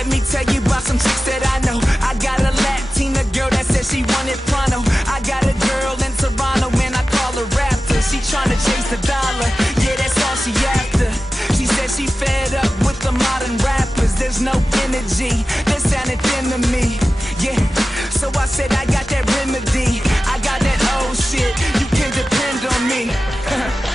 Let me tell you about some chicks that I know. I got a Latina girl that said she wanted pronto. I got a girl in Toronto and I call her Raptor. She trying to chase the dollar. Yeah, that's all she after. She said she fed up with the modern rappers. There's no energy. This sounded thin to me. Yeah. So I said I got that remedy. I got that old shit. You can depend on me.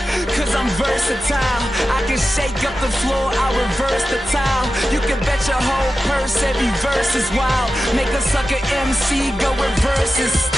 Cause I'm versatile. I can shake up the floor. I reverse the tile purse, every verse is wild. Make a sucker MC go reverse his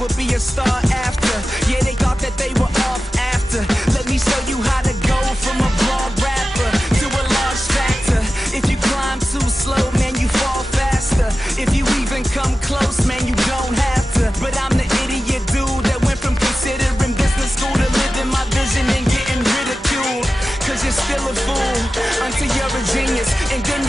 would be a star after. Yeah, they thought that they were off after. Let me show you how to go from a broad rapper to a large factor. If you climb too slow, man, you fall faster. If you even come close, man, you don't have to. But I'm the idiot dude that went from considering business school to living my vision and getting ridiculed. Cause you're still a fool until you're a genius. And then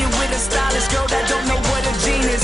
you're with a stylish girl that don't know what a gene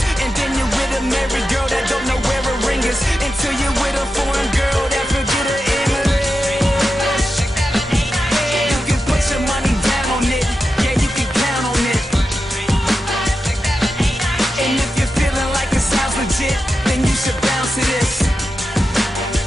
legit, then you should bounce to this.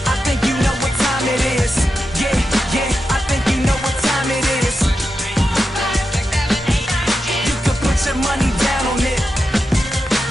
I think you know what time it is. Yeah, yeah, I think you know what time it is. You can put your money down on it.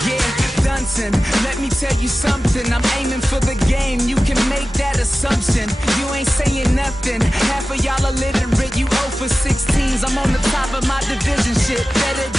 Yeah, Dunson, let me tell you something. I'm aiming for the game. You can make that assumption. You ain't saying nothing. Half of y'all are literate. You 0 for 16s. I'm on the top of my division shit. Better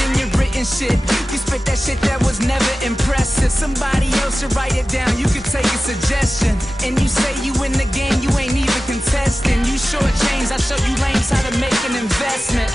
shit. You spit that shit that was never impressive. Somebody else should write it down. You could take a suggestion. And you say you in the game. You ain't even contesting. You short change. I show you lanes how to make an investment.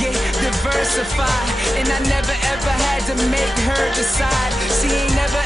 Yeah, diversify. And I never ever had to make her decide. She ain't never